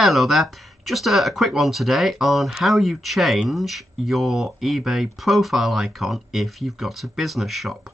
Hello there. Just a, a, quick one today on how you change your eBay profile icon if you've got a business shop.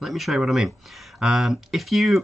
Let me show you what I mean. Um, if you,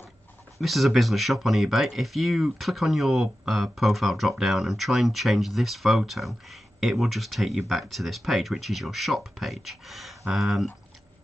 this is a business shop on eBay, if you click on your uh, profile drop down and try and change this photo, it will just take you back to this page, which is your shop page. Um,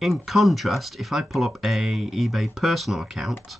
in contrast, if I pull up a eBay personal account,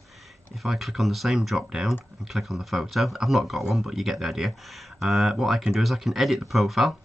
if I click on the same drop down and click on the photo, I've not got one but you get the idea, uh, what I can do is I can edit the profile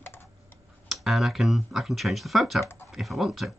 and I can, I can change the photo if I want to.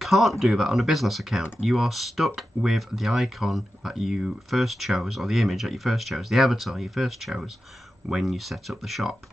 Can't do that on a business account. You are stuck with the icon that you first chose or the image that you first chose, the avatar you first chose when you set up the shop.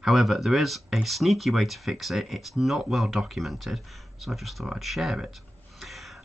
However, there is a sneaky way to fix it. It's not well documented, so I just thought I'd share it.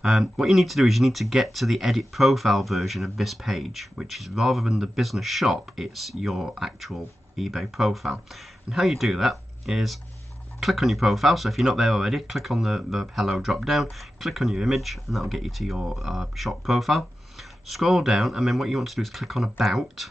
Um, what you need to do is you need to get to the edit profile version of this page, which is rather than the business shop, it's your actual eBay profile. And how you do that is click on your profile. So if you're not there already, click on the, the hello drop down, click on your image, and that'll get you to your uh, shop profile. Scroll down, and then what you want to do is click on about.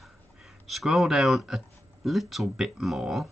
Scroll down a little bit more,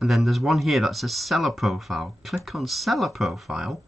and then there's one here that says seller profile. Click on seller profile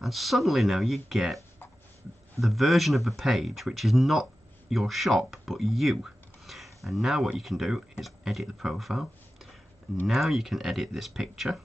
and suddenly now you get the version of the page which is not your shop but you. And now what you can do is edit the profile. Now you can edit this picture.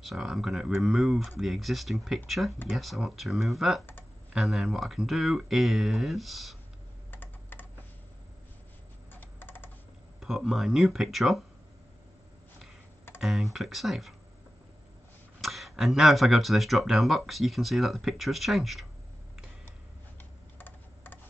So I'm going to remove the existing picture. Yes I want to remove that. And then what I can do is put my new picture and click save and now if I go to this drop down box, you can see that the picture has changed.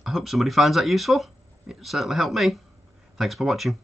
I hope somebody finds that useful. It certainly helped me. Thanks for watching.